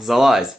Залазь.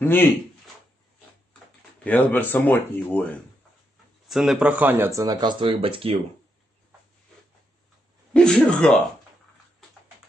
Ні. Я тепер самотній воїн. Це не прохання, це наказ твоїх батьків. Ніфіга.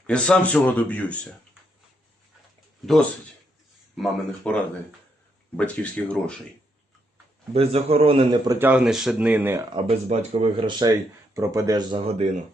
Я сам цього доб'юся. Досить маминих поради батьківських грошей. Без охорони не протягнеш щоднини, а без батькових грошей пропадеш за годину.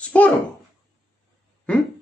Споримо? М?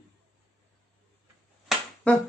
На,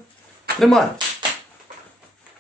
тримай.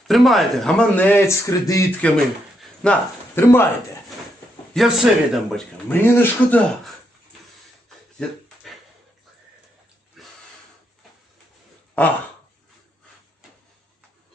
Тримайте, гаманець з кредитками. На, тримайте. Я все віддам батькам. Мені не шкода. Я... А.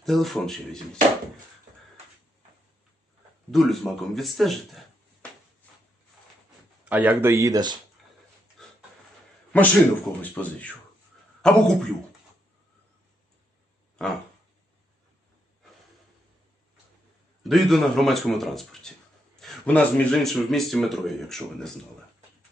Телефон ще візьміть. Дулю з маком відстежите? А як доїдеш? Машину в когось позичу. Або куплю. А. Доїду на громадському транспорті. У нас, між іншим, в місті метро є, якщо ви не знали.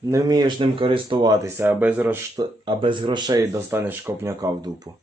Не вмієш ним користуватися, а без, грош... а без грошей достанеш копняка в дупу.